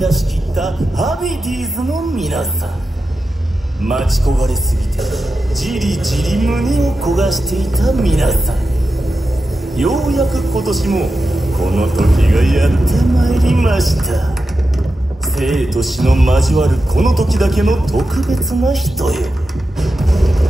出し切ったハビディーズの皆さん待ち焦がれすぎてじりじり胸を焦がしていた皆さん。ようやく今年もこの時がやってまいりました。生と死の交わるこの時だけの特別な人よ。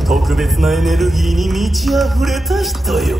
特別なエネルギーに満ち溢れた人よ。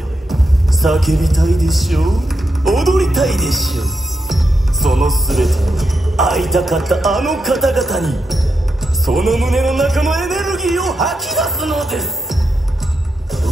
叫びたいでしょう。踊りたいでしょう。その全て会いたかったあの方々にその胸の中のエネルギーを吐き出すのです。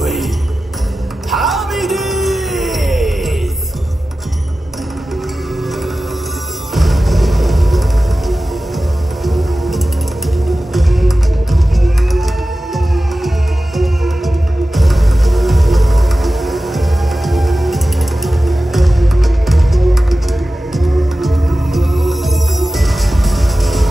We ハビ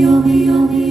ディえて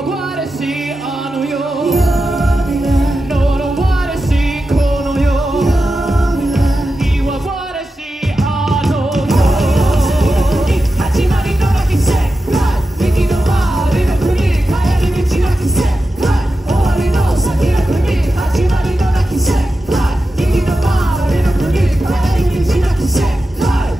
祝わ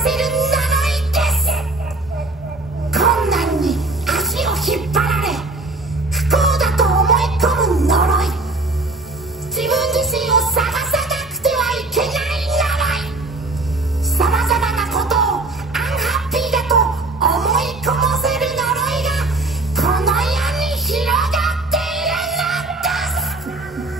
をな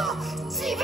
道，启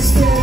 scared.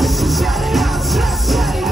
Shut it out, shut it out.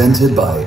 Presented by